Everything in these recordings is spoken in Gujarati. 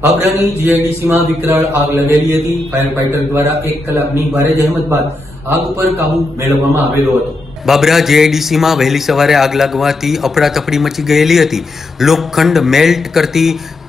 બાબરાની જીઆઈડીસીમાં વિકરાળ આગ લગેલી હતી. ફાયર ફાઈટર દ્વારા એક કલાકની ભારે જહેમત બાદ આગ ઉપર કાબુ મેળવવામાં આવેલો હતો. બાબરા જીઆઈડીસીમાં વહેલી સવારે આગ લાગવાથી અફડાતફડી મચી ગયેલી હતી. લોખંડ મેલ્ટ કરતી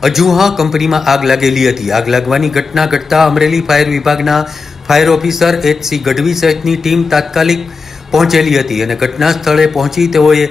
અજુહા કંપનીમાં આગ લાગેલી હતી. આગ લાગવાની ઘટના ઘટતા અમરેલી ફાયર વિભાગના fire officer H C Gadhvi સહિતની ટીમ તાત્કાલિક પહોંચેલી હતી અને ઘટના સ્થળે પહોંચી તેઓએ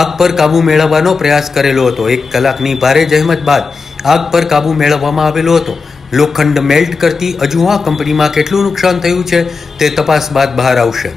આગ પર કાબુ મેળવવાનો પ્રયાસ કરેલો હતો. એક કલાકની ભારે જહેમત બાદ આગ પર કાબુ મેળવવામાં આવેલો હતો. લોખંડ મેલ્ટ કરતી અજુહા કંપનીમાં કેટલું નુકસાન થયું છે તે તપાસ બાદ બહાર આવશે.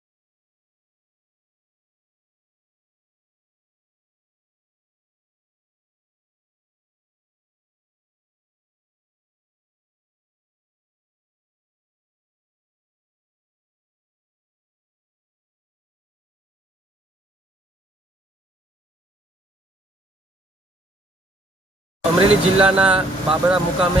અમરેલી જિલ્લાના બાબરા મુકામે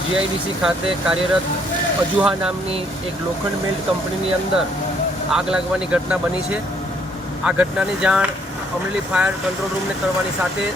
જીઆઈડીસી ખાતે કાર્યરત અજુહા નામની એક લોખંડ મિલ્ટ કંપનીની અંદર આગ લાગવાની ઘટના બની છે. આ ઘટનાની જાણ અમરેલી ફાયર કંટ્રોલ રૂમને કરવાની સાથે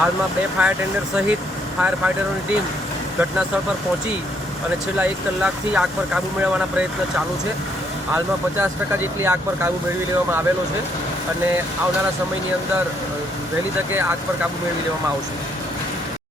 હાલમાં બે ફાયર ટેન્ડર સહિત ફાયર ફાઇટરોની ટીમ ઘટના સ્થળ પર પહોંચી અને છેલ્લા એક કલાકથી આગ પર કાબૂ મેળવવાના પ્રયત્ન ચાલુ છે. હાલમાં પચાસ ટકા જેટલી આગ પર કાબૂ મેળવી લેવામાં આવેલો છે. અને આવનારા સમયની અંદર વહેલી તકે આગ પર કાબૂ મેળવી લેવામાં આવશે.